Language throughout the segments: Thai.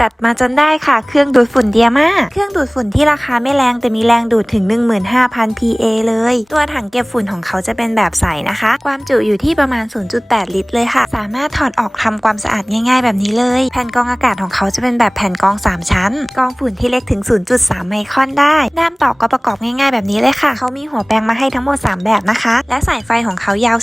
จัดมาจนได้ค่ะเครื่องดูดฝุ่นเดียมาเครื่องดูดฝุ่นที่ราคาไม่แรงแต่มีแรงดูดถึง 15,000 PA เลย ตัวถังเก็บฝุ่นของเขาจะเป็นแบบใสนะคะ ความจุอยู่ที่ประมาณ 0.8 ลิตรเลยค่ะ สามารถถอดออกทำความสะอาดง่าย ๆ แบบนี้เลย แผ่นกรองอากาศของเขาจะเป็นแบบแผ่นกรอง 3 ชั้นกรองฝุ่นที่เล็กถึง 0.3 ไมครอนได้ด้ามตอกก็ประกอบง่าย ๆ แบบนี้เลยค่ะเขามีหัวแปรงมาให้ทั้งหมด 3 แบบนะคะ และสายไฟของเขายาว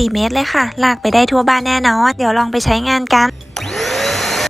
4 เมตรเลยค่ะ ลากไปได้ทั่วบ้านแน่นอน เดี๋ยวลองไปใช้งานกัน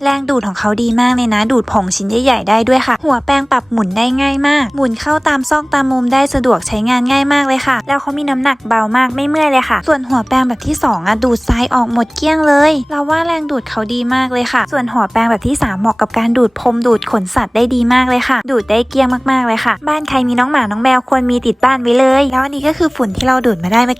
แรงดูดของเขาดีมากเลยนะ ดูดผงชิ้นใหญ่ๆได้ด้วยค่ะ หัวแปรงปรับหมุนได้ง่ายมาก หมุนเข้าตามซอกตามมุมได้สะดวกใช้งานง่ายมากเลยค่ะ แล้วเขามีน้ำหนักเบามากไม่เมื่อยเลยค่ะ ส่วนหัวแปรงแบบที่ 2อะดูดทรายออกหมดเกลี้ยงเลย เราว่าแรงดูดเขาดีมากเลยค่ะ ส่วนหัวแปรงแบบที่ 3 เหมาะกับการดูดพรมดูดขนสัตว์ได้ดีมากเลยค่ะ ดูดได้เกลี้ยงมากๆเลยค่ะ บ้านใครมีน้องหมาน้องแมวควรมีติดบ้านไว้เลย แล้วอันนี้ก็คือฝุ่นที่เราดูดมาได้เมื่อ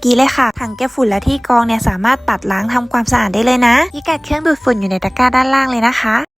กี้เลยค่ะถังเก็บฝุ่นและที่กรองเนี่ยสามารถปัดล้างทำความสะอาดได้เลยนะพิกัดเครื่องดูดฝุ่นอยู่ในตะกร้าด้านล่างเลยนะคะ